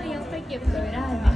เอาพ่อเลี้ยงไปเก็บเลยได้ไหม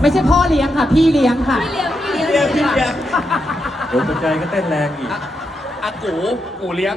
ไม่ใช่พ่อเลี้ยงค่ะ พี่เลี้ยงค่ะ พี่เลี้ยงพี่เลี้ยงพี่เลี้ยงโอ้ตัวใจก็เต้นแรงอีกอากูกูเลี้ยง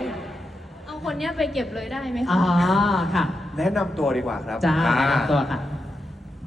เอาคนเนี้ยไปเก็บเลยได้ไหมอ๋อคะค่ะแนะนำตัวดีกว่าครับจ้าอ่แนะนำตัวค่ะ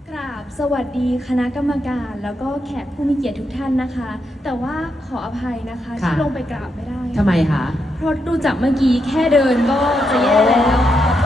กราบสวัสดีคณะกรรมการแล้วก็แขกผู้มีเกียรติทุกท่านนะคะ แต่ว่าขออภัยนะคะค่ะ ที่ลงไปกราบไม่ได้ทำไมคะ เพราะดูจากเมื่อกี้แค่เดินก็จะแย่แล้ว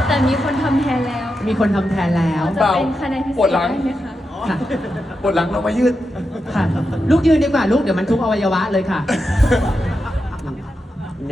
แต่มีคนทำแทนแล้ว มีคนทำแทนแล้ว จะเป็นคะแนนพิเศปวษดหลังได้ไหมคะค่ะ ปวดหลังเรามายืด ค่ะ ลูกยืนดีกว่าลูกเดี๋ยวมันทุกอวัยวะเลยค่ะ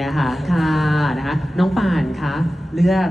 นะคะค่ะนะคะน้องป่านคะเลือก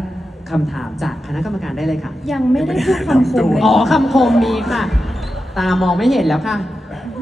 คำถามจากคณะกรรมการได้เลยค่ะ ยังไม่ได้พูดคำคมเลยอ๋อคำคมมีค่ะ ตามองไม่เห็นแล้วค่ะ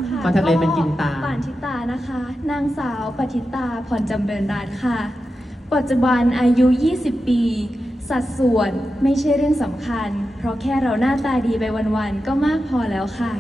ค่ะคอนแทคเลนส์เป็นกินตา ป่านทิตานะคะ นางสาวปฏิตาพรจำเริญรัตน์ค่ะ ปัจจุบันอายุ 20 ปี สัดส่วนไม่ใช่เรื่องสำคัญ เพราะแค่เราหน้าตาดีไปวันๆ ก็มากพอแล้วค่ะ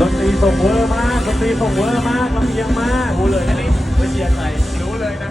ดนตรีส่งเวอร์มากดนตรีส่งเวอร์มากลำเอียงมากรู้เลยนะนี่ไม่เชียร์ใครรู้เลยนะ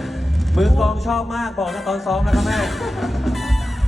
มือกลองชอบมากบอกนะตอนซ้อมนะครับแม่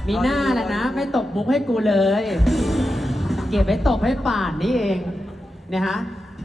มีหน้าแหละนะ ไม่ตบมุกให้กูเลย เก็บไว้ตบให้ป่านนี่เองนะฮะ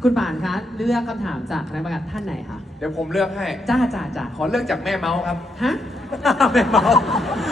คุณป่านคะเลือกคำถามจากคณะกรรมการท่านไหนคะเดี๋ยวผมเลือกให้ จ้าจ้าจ้าขอเลือกจากแม่เมาส์ครับ ฮะไม่เมา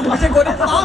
ไม่ใช่คนที่ซ้อม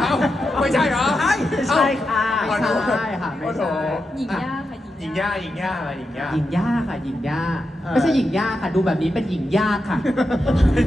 เอ้าไม่ใช่เหรอใช่ไม่ใช่ค่ะเอ้าไม่ใช่ค่ะไม่ใช่หญิงย่าอะค่ะหญิงย่าหญิงย่าหญิงย่าหญิงย่าค่ะหญิงย่าไม่ใช่หญิงย่าค่ะ ดูแบบนี้เป็นหญิงย่าค่ะ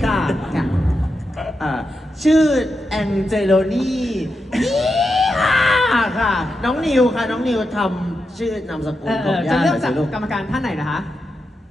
ค่ะค่ะอ่าชื่อแองเจโลนีอ่าค่ะ น้องนิวค่ะ น้องนิวทำ ชื่อนามสกุเอลอของจะย่าเลือกหน่จากอยสิลูกกรรมการท่านไหนนะคะ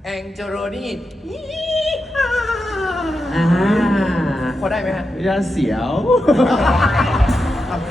แองเจโรนี่อ่าพอได้ไหมฮะย่าเสียว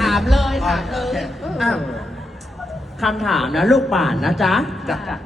ถามเลยถามเลยอะคำถามนะลูกป่านนะจ๊ะจ้ะจ้ะ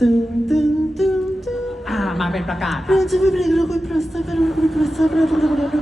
ตึงตึงตึงตึงอ่า มาเป็นประกาศเราจะไม่เป็นเราคุยประสาทเราคุยประสาทเรา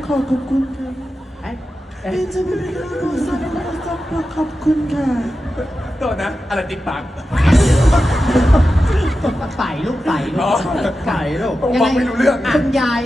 ขอขอบคุณค่ะเอ๊ะเอ๊ะเราจะไม่เป็นเราคุยประสาทเราข อบคุณค่ะโทษนะ อะไรติดปากไฝ่ลูกไฝ่ลูอ๋อกไก่ลูกผมฟังไม่รู้เรื่อง คุณยาย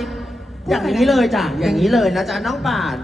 อย่างนี้เลยจ้ะอย่างนี้เลยนะจ๊ะน้องป่าน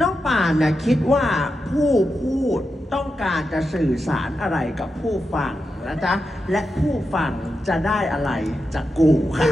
น้องป่านเนี่ยคิดว่าผู้พูดต้องการจะสื่อสารอะไรกับผู้ฟังนะจ๊ะและผู้ฟังจะได้อะไรจากกูค่ะ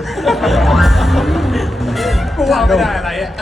กูว่าไม่ได้อะไรอะ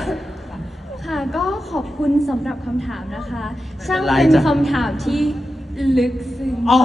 ค่ะก็ขอบคุณสำหรับคำถามนะคะ ช่างไม่เป็เป็นนไรจ้ะคำถามที่ลึกซึ้งอ๋อ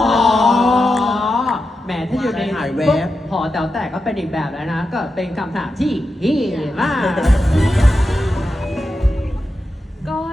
แหมถ้าอยู่ในหายแวบหอแต๋วแตกก็เป็นอีกแบบแล้วนะ ก็เป็นคำถามที่ฮีมากก็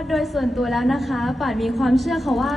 โดยส่วนตัวแล้วนะคะป่านมีความเชื่อเขาว่า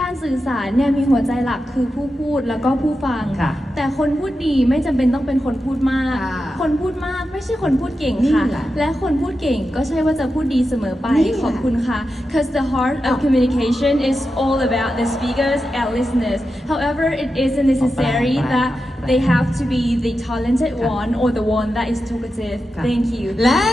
การสื่อสารเนี่ยมีหัวใจหลักคือผู้พูดแล้วก็ผู้ฟัง ค่ะแต่คนพูดดีไม่จำเป็นต้องเป็นคนพูดมากคคนพูดมากไม่ใช่คนพูดเก่งค่ะและคนพูดเก่งก็ใช่ว่าจะพูดดีเสมอไปขอบคุณค่ะ cause the heart of communication is all about the speakers and listeners however it isn't necessary that they have to be the talented one or the one that is talkative thank you และ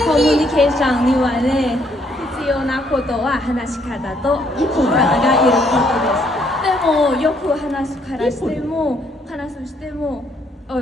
communication นี่วะเลย 要なことは話し方と生き方がいることです。でもよく話すからしても話すしても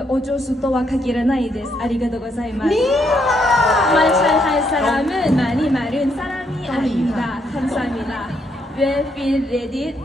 お上手とは限らないです。ありがとうございます。말ん할사람은 많이 마른 사람이 아닙니다 감사합니다 왜 필레딧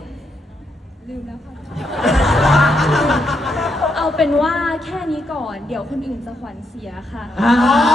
อาลีดาคัมซามิลาเวฟิลเรดิตลืมแล้วค่ะเอาเป็นว่าแค่นี้ก่อน เดี๋ยวคนอื่นจะขวัญเสียค่ะอ่า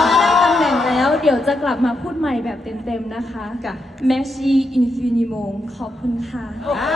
ถ้าได้ตำแหน่งแล้ว เดี๋ยวจะกลับมาพูดใหม่แบบเต็มๆนะคะค่ะ Merci infiniment ขอบคุณค่ะว้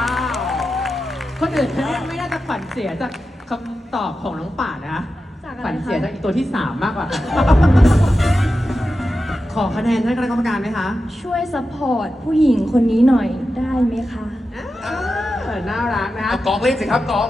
าวคนอื่นไม่น่าจะฝันเสียจากคำตอบของน้องป่านนะคะจากอะไรคะ ฝันเสียจากอีกตัวที่สามมากกว่า ขอคะแนนท่านคณะกรรมการไหมคะ ช่วยซัพพอร์ตผู้หญิงคนนี้หน่อยได้ไหมคะเออน่ารักนะคะเอากองเล่นสิครับกอง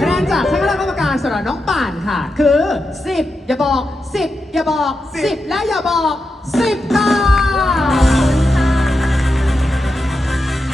คะแนนจากท่านคณะกรรมการสำหรับน้องป่านค่ะ คือ 10 อย่าบอก 10 อย่าบอก10 และอย่าบอก 10ค่ะ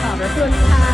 ขอบพระคุณค่ะ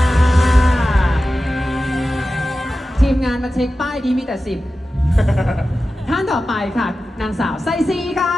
ทีมงานมาเช็คป้ายดีมีแต่ 10 ท่านต่อไปค่ะ นางสาวไซซีค่ะ